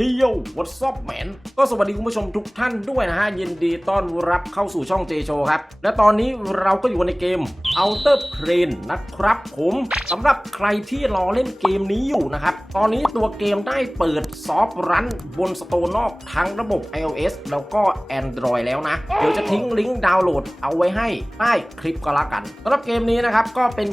ฮิโย what's up man ก็สวัสดีคุณผู้ชมทุกท่านด้วยนะฮะ ยินดีต้อนรับเข้าสู่ช่อง J Show ครับ และตอนนี้เราก็อยู่ในเกม Outer Plane นะครับผมสำหรับใครที่รอเล่นเกมนี้อยู่นะครับ ตอนนี้ตัวเกมได้เปิดซอฟต์รันบนสโตร์นอกทั้งระบบ iOS แล้วก็ Android แล้วนะ เดี๋ยวจะทิ้งลิงก์ดาวน์โหลดเอาไว้ให้ใต้คลิปก็แล้วกันสำหรับเกมนี้นะครับก็เป็น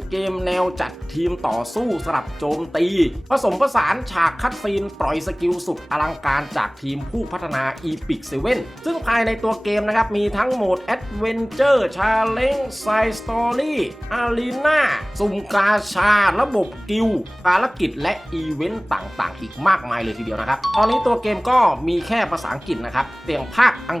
เกมแนวจัดทีมต่อสู้สลับโจมตี ผสมผสานฉากคัดซีนปล่อยสกิลสุดอลังการจากทีมผู้พัฒนา Epic 7 ซึ่งภายในตัวเกมนะครับ มีทั้งโหมด Adventure Challenge Side Story Arena สุ่มกาชา ระบบกิลภารกิจและอีเวนต์ต่างๆ อีกมากมายเลยทีเดียวนะครับ ตอนนี้ตัวเกมก็มีแค่ภาษาอังกฤษนะครับเสียงภาคอัง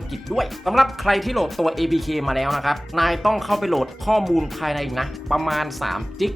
กฤษด้วยสำหรับใครที่โหลดตัว APK มาแล้วนะครับ นายต้องเข้าไปโหลดข้อมูลภายในนะ ประมาณ 3 จิก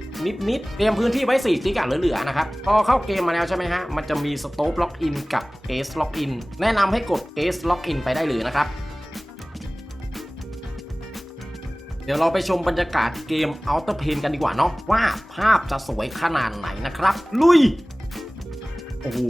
นิดๆเตรียมพื้นที่ไว้ 4 จิกอะเหลือๆนะครับพอเข้าเกมมาแล้วใช่ไหมฮะมันจะมี Stop Login กับ Ace Login แนะนำให้กด Ace Login ไปได้เลยนะครับ เดี๋ยวเราไปชมบรรยากาศเกม Outer Plane กันดีกว่าเนาะว่าภาพจะสวยขนาดไหนนะครับ ลุย โอ้โห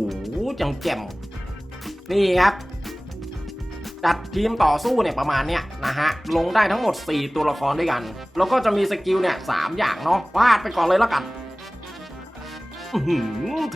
จังแจ่ม นี่ครับจัดทีมต่อสู้เนี่ยประมาณเนี้ยนะฮะ ลงได้ทั้งหมด 4 ตัวละครด้วยกัน แล้วก็จะมีสกิลเนี่ยสามอย่างเนาะวาดไปก่อนเลยแล้วกัน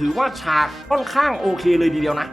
ถือว่าฉากค่อนข้างโอเคเลยทีเดียวนะ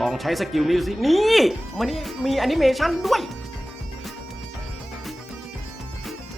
ลองใช้สกิลนี้สิ นี่มันนี่มีแอนิเมชันด้วย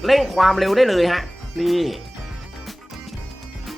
เร่งความเร็วได้เลยฮะ นี่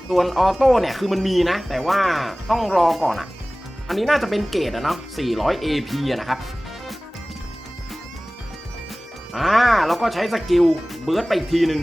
ส่วนออโต้เนี่ยคือมันมีนะ แต่ว่าต้องรอก่อนอะอันนี้น่าจะเป็นเกรดอะเนาะ400 AP อะนะครับอ่าแล้วก็ใช้สกิลเบิร์ดไปอีกทีหนึ่ง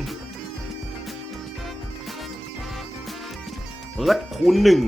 เบิร์ดคูณหนึ่ง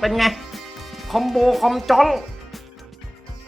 เป็นไง คอมโบคอมจอน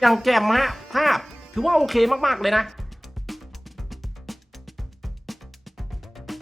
อย่างแจ่มฮะภาพ ถือว่าโอเคมาก ๆ เลยนะ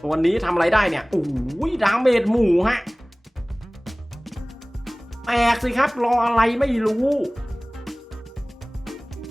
ตัวนี้ทำอะไรได้เนี่ย โอ้ยดาเมจหมู่ฮะ แตกสิครับ รออะไรไม่รู้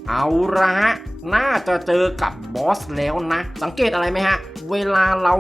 เอาละฮะ น่าจะเจอกับบอสแล้วนะ สังเกตอะไรไหมฮะ เวลาเรา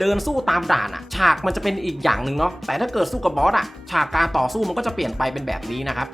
เดินสู้ตามด่านอะฉากมันจะเป็นอีกอย่างหนึ่งเนาะแต่ถ้าเกิดสู้กับบอสอะฉากการต่อสู้มันก็จะเปลี่ยนไปเป็นแบบนี้นะครับ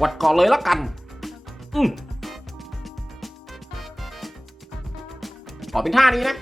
วัดก่อนเลยละกัน อืมขอเป็นท่านี้นะ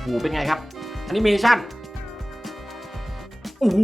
โอ้โหเป็นไงครับแอนิเมชั่นโอ้โห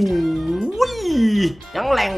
ยังแรง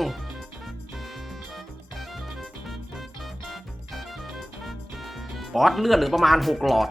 บอสเลือดหลือประมาณ 6 หลอด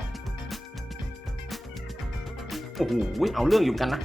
โอ้โห เอาเรื่องอยู่กันนะ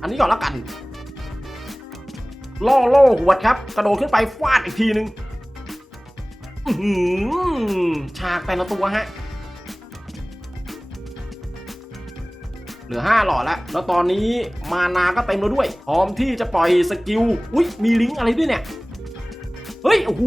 อันนี้ก่อนแล้วกัน ล่อโล่หวดครับ กระโดดขึ้นไปฟาดอีกทีนึงหือฉากแต่ละตัวฮะ เหลือ 5 หลอดแล้ว แล้วตอนนี้มานาก็เต็มแล้วด้วย พร้อมที่จะปล่อยสกิล อุ้ยมีลิงก์อะไรด้วยเนี่ย เฮ้ย โอ้โห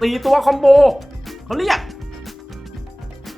ตีตัวคอมโบเขาเรียก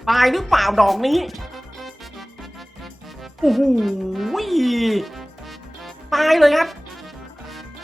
ตายหรือเปล่าดอกนี้โอ้โหตายเลยครับ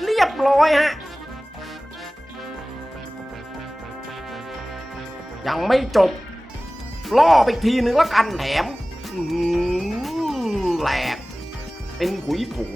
เรียบร้อยฮะ ยังไม่จบ ล่อไปอีกทีนึงแล้วกันแถมอื้อหือแหลกเป็นผุยผง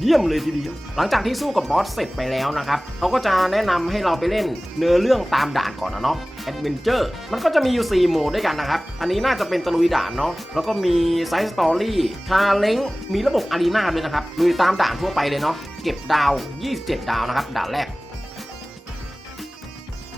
เยี่ยมเลยทีเดียวหลังจากที่สู้กับบอสเสร็จไปแล้วนะครับเขาก็จะแนะนำให้เราไปเล่นเนื้อเรื่องตามด่านก่อนนะเนาะแอดเวนเจอร์มันก็จะมีอยู่ 4 โหมดด้วยกันนะครับ อันนี้น่าจะเป็นตะลุยด่านเนาะแล้วก็มีไซส์สตอรี่ชาเลงมีระบบอารีนาด้วยนะครับลุยตามด่านทั่วไปเลยเนาะเก็บดาว 27 ดาวนะครับด่านแรก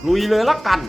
ลุยเลยละกัน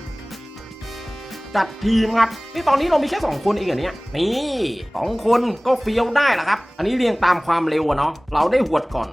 จัดทีมครับนี่ตอนนี้เรามีแค่ 2 คนเองเหรอเนี่ยนี่สองคนก็เฟี้ยวได้ละครับ อันนี้เรียงตามความเร็วเนาะเราได้หวดก่อน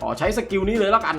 ขอใช้สกิลนี้เลยแล้วกัน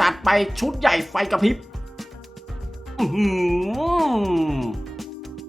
จัดไปชุดใหญ่ไฟกระพริบ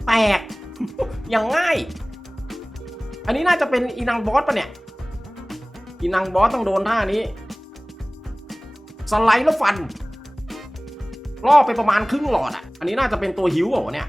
แตกอย่างง่าย อันนี้น่าจะเป็นอีนังบอสปะเนี่ยอีนังบอสต้องโดนท่านี้ สไลด์แล้วฟันล่อไปประมาณครึ่งหลอดอะ อันนี้น่าจะเป็นตัวฮิวเหรอเนี่ย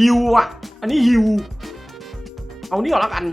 ฮิวอะ อันนี้ฮิว เอานี่ก่อนแล้วกัน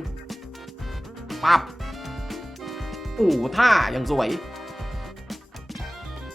ปับโอ้ท่าอยังสวย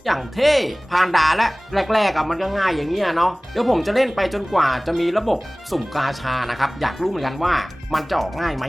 อย่างเท่ผ่านด่าและแรกๆอะมันก็ง่ายอย่างเงี้ยเนาะ เดี๋ยวผมจะเล่นไปจนกว่าจะมีระบบสุ่มกาชานะครับ อยากรู้เหมือนกันว่ามันจะออกง่ายไหม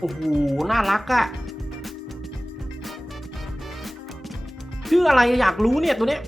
โอ้โห น่ารักอะชื่ออะไรอยากรู้เนี่ยตัวเนี้ย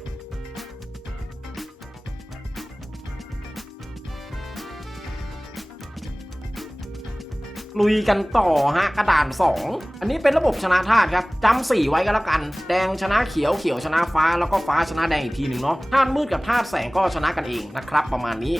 ลุยกันต่อฮะกระดาน 2 อันนี้เป็นระบบชนะธาตุครับจำสี่ไว้ก็แล้วกัน แดงชนะเขียวเขียวชนะฟ้าแล้วก็ฟ้าชนะแดงอีกทีหนึ่งเนาะธาตุมืดกับธาตุแสงก็ชนะกันเองนะครับ ประมาณนี้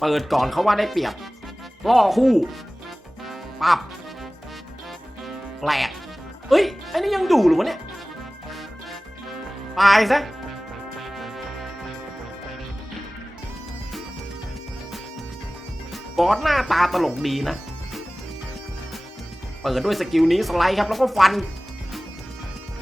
เปิดก่อนเขาว่าได้เปรียบ ล่อคู่ปับแหลกเอ้ยไอ้นี่ยังดูหรือวะเนี่ย ตายซะบอสหน้าตาตลกดีนะ เปิดด้วยสกิลนี้สไลด์ครับ แล้วก็ฟัน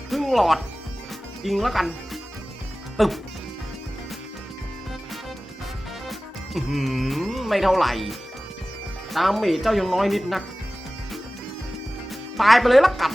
ครึ่งหลอด ยิงแล้วกัน ตึบอื้อหือไม่เท่าไหร่ ตามเมจเจ้ายังน้อยนิดนัก ตายไปเลยละกัน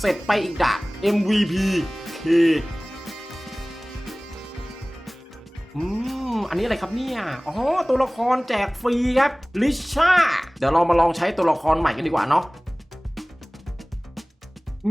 เสร็จไปอีกดาบ MVP K อืม อันนี้อะไรครับเนี่ย อ๋อ ตัวละครแจกฟรีครับ ลิชา เดี๋ยวเรามาลองใช้ตัวละครใหม่กันดีกว่าเนาะ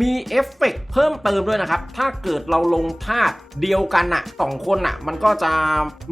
มีเอฟเฟกต์เพิ่มเติมด้วยนะครับ ถ้าเกิดเราลงธาตุเดียวกันอะสองคนอะมันก็จะ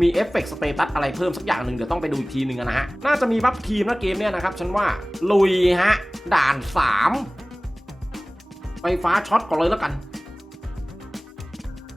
มีเอฟเฟกต์สเตตัสอะไรเพิ่มสักอย่างหนึ่งเดี๋ยวต้องไปดูอีกทีหนึ่งนะฮะ น่าจะมีบัฟทีมนะเกมเนี่ยนะครับ ฉันว่าลุยฮะ ด่าน 3 ไฟฟ้าช็อตก่อนเลยแล้วกัน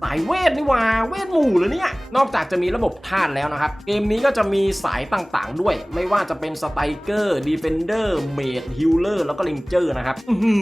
สายเวทนี่ว่าเวทหมู่เหรอเนี่ย นอกจากจะมีระบบธาตุแล้วนะครับ เกมนี้ก็จะมีสายต่างๆด้วย ไม่ว่าจะเป็นสไตรเกอร์ดีเฟนเดอร์เมดฮิลเลอร์แล้วก็เลนเจอร์นะครับอือหื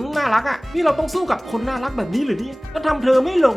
อน่ารักอะ่ะ นี่เราต้องสู้กับคนน่ารักแบบนี้หรือเนี่ยแล้วทำเธอไม่ลง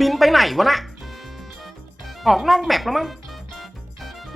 บินไปไหนวะนะออกนอกแมปแล้วมั้ง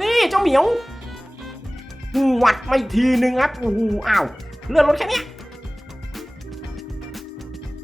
นี่เจ้าเหมียวหวัดไม่ทีนึงครับโอ้โหอ้าวเลื่อนรถแค่เนี้ย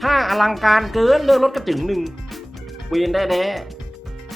ถ้าอลังการเกินเลือกรถกระจึงหนึ่งเวียนแด้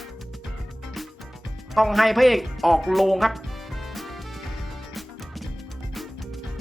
ๆต้องให้พระเอกออกโรงครับ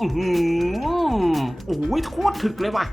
อือหือโอ้ยโคตรถึกเลยว่ะ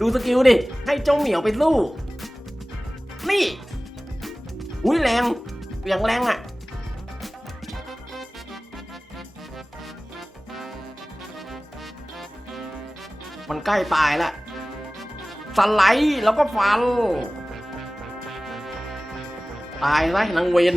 ดูสกิลดิ ให้เจ้าเหมียวไปสู้ นี่ อุ้ยแรงอย่างแรงอะ มันใกล้ตายแล้วสไลด์แล้วก็ฟัน ตายซะนางเวน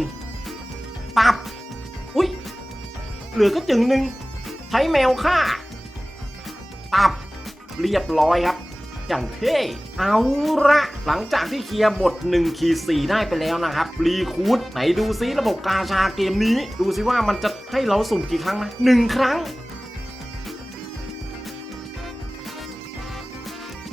ปับอุ้ยเหลือก็จึงหนึ่งใช้แมวฆ่าตับเรียบร้อยครับ อย่างเท่เอาละหลังจากที่เคลียร์บท1ขีด4ได้ไปแล้วนะครับ รีคูดไหนดูซิระบบกาชาเกมนี้ ดูซิว่ามันจะให้เราสุ่มกี่ครั้งนะหนึ่งครั้ง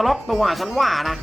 จะล็อกตัวฉันว่านะ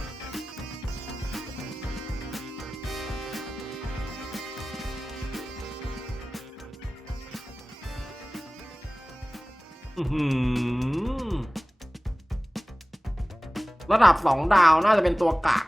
ระดับสองดาวน่าจะเป็นตัวกาก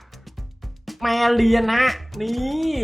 แมเรียนนะ นี่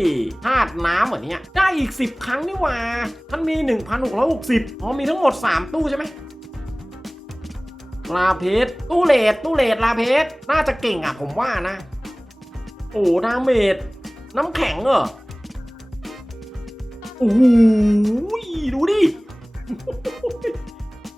ธาตุน้ำเหมือนเนี้ยได้อีก 10 ครั้งนี่ว่าท่านมี 1,660อ๋อมีทั้งหมด 3 ตู้ใช่ไหม ลาเพชรตู้เลดตู้เลดลาเพชรน่าจะเก่งอะผมว่านะ โอ้ดาเมจน้ำแข็งเหรอโอ้โหดูดิ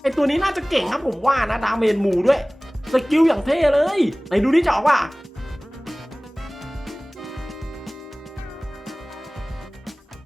ไอตัวนี้น่าจะเก่งครับผมว่านะดาเมจหมู่ด้วยสกิลอย่างเท่เลยไหนดูนี่จะออกว่า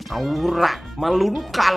เอาละมาลุ้นกัน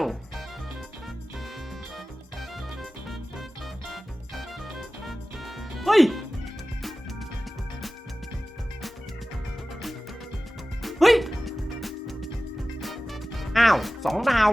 าวสองดาว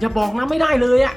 อย่าบอกนะไม่ได้เลยอะ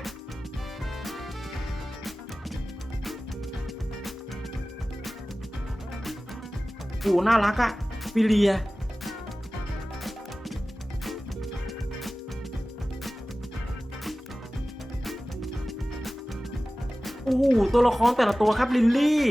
โอ้น่ารักอะฟิเลียโอ้โหตัวละครแต่ละตัวครับลิลลี่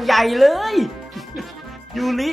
อย่างใหญ่เลย ยูริ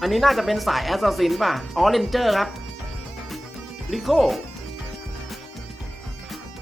อันนี้น่าจะเป็นสายแอสซัสซินป่ะ อ๋อเรนเจอร์ครับ ลิโค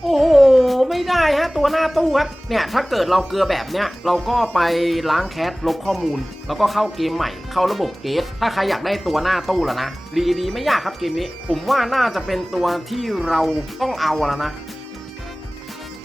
โอ้โห ไม่ได้ฮะ ตัวหน้าตู้ครับ เนี่ย ถ้าเกิดเราเกลือแบบเนี้ย เราก็ไปล้างแคสลบข้อมูล แล้วก็เข้าเกมใหม่ เข้าระบบเกต ถ้าใครอยากได้ตัวหน้าตู้แล้วนะ ดีดีไม่ยากครับเกมนี้ ผมว่าน่าจะเป็นตัวที่เราต้องเอาแล้วนะ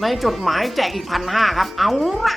ในจดหมายแจกอีกพันห้าครับ เอาละ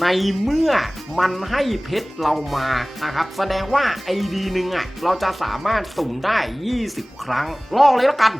ในเมื่อมันให้เพชรเรามานะครับ แสดงว่า ID หนึ่งอะ เราจะสามารถสุ่มได้ 20 ครั้ง ลอกเลยแล้วกัน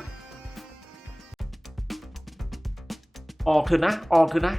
ออกเถอะนะ ออกเถอะนะ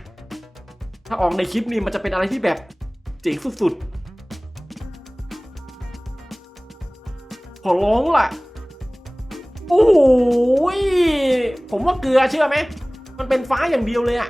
ถ้าออกในคลิปนี้มันจะเป็นอะไรที่แบบเจ๋งสุดๆ ขอร้องล่ะ โอ้โหยผมว่าเกลือเชื่อไหม มันเป็นฟ้าอย่างเดียวเลยอะ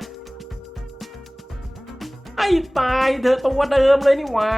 ไอ้ตายเธอตัวเดิมเลยนี่หว่า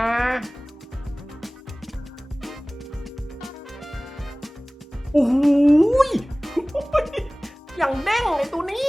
โอ้โหยอย่างเด้งไอ้ตัวนี้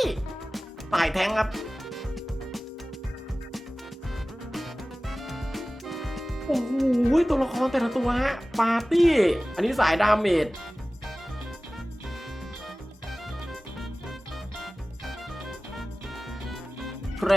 ตายแทงครับ โอ้โหตัวละครแต่ละตัวฮะ ปาร์ตี้ อันนี้สายดาเมจ แพร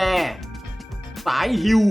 สายฮิว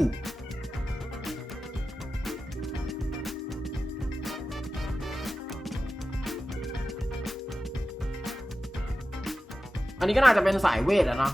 อันนี้ก็น่าจะเป็นสายเวทอะนะ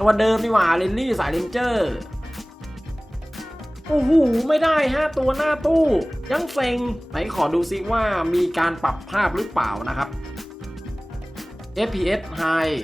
ตัวเดิมนี่หว่าเลนลี่สายเลนเจอร์ โอ้โห ไม่ได้ฮะ ตัวหน้าตู้ ยังเซ็ง ไหนขอดูซิว่ามีการปรับภาพหรือเปล่านะครับ FPS High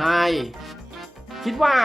High คิดว่า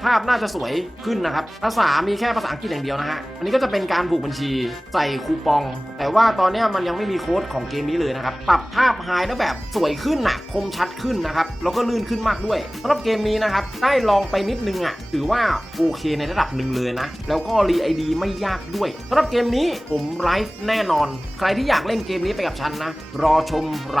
ภาพน่าจะสวยขึ้นนะครับ ภาษามีแค่ภาษาอังกฤษอย่างเดียวนะฮะ อันนี้ก็จะเป็นการผูกบัญชีใส่คูปอง แต่ว่าตอนนี้มันยังไม่มีโค้ดของเกมนี้เลยนะครับ ปรับภาพไฮแล้วแบบสวยขึ้นนะคมชัดขึ้นนะครับ แล้วก็ลื่นขึ้นมากด้วยสำหรับเกมนี้นะครับ ได้ลองไปนิดนึงอะ ถือว่าโอเคในระดับหนึ่งเลยนะ แล้วก็รีไอดีไม่ยากด้วยสำหรับเกมนี้ผมไลฟ์แน่นอน ใครที่อยากเล่นเกมนี้ไปกับฉันนะ รอชมไล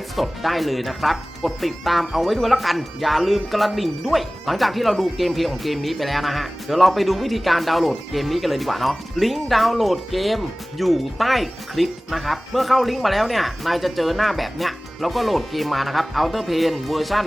ฟ์สดได้เลยนะครับ กดติดตามเอาไว้ด้วยแล้วกัน อย่าลืมกระดิ่งด้วย หลังจากที่เราดูเกมเพลย์ของเกมนี้ไปแล้วนะฮะ เดี๋ยวเราไปดูวิธีการดาวน์โหลดเกมนี้กันเลยดีกว่าเนาะ ลิงก์ดาวน์โหลดเกมอยู่ใต้คลิปนะครับ เมื่อเข้าลิงก์มาแล้วเนี่ย นายจะเจอหน้าแบบเนี้ย แล้วก็โหลดเกมมานะครับ Outer Pain เวอร์ชัน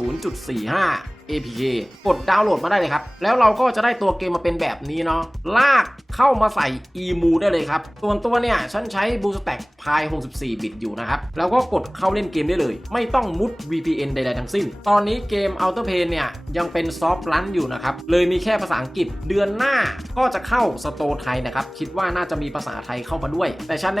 1.0.45 APK กดดาวน์โหลดมาได้เลยครับ แล้วเราก็จะได้ตัวเกมมาเป็นแบบนี้เนาะ ลากเข้ามาใส่ EMU ได้เลยครับ ส่วนตัวเนี่ย ฉันใช้ BlueStack Pi 64 บิตอยู่นะครับ แล้วก็กดเข้าเล่นเกมได้เลย ไม่ต้องมุด VPN ใดๆทั้งสิ้น ตอนนี้เกม Outer Pain เนี่ย ยังเป็นซอฟต์ลันอยู่นะครับ เลยมีแค่ภาษาอังกฤษ เดือนหน้าก็จะเข้าสโตร์ไทยนะครับ คิดว่าน่าจะมีภาษาไทยเข้ามาด้วย แต่ฉันแ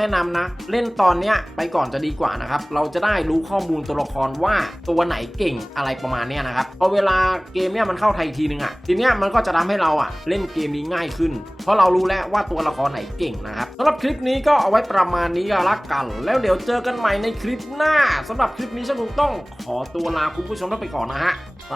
นะนำนะ เล่นตอนเนี้ยไปก่อนจะดีกว่านะครับ เราจะได้รู้ข้อมูลตัวละครว่าตัวไหนเก่งอะไรประมาณเนี้ยนะครับพอเวลาเกมเนี่ยมันเข้าไทยทีนึงอะ่ะทีเนี้ยมันก็จะทำให้เราอะเล่นเกมนี้ง่ายขึ้น เพราะเรารู้แล้วว่าตัวละครไหนเก่งนะครับสำหรับคลิปนี้ก็เอาไว้ประมาณนี้ก็แล้วกัน แล้วเดี๋ยวเจอกันใหม่ในคลิปหน้าสำหรับคลิปนี้ฉันคงต้องขอตัวลาคุณผู้ชมไปก่อนนะฮะส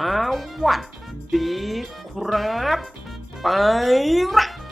วัสดีครับไปละ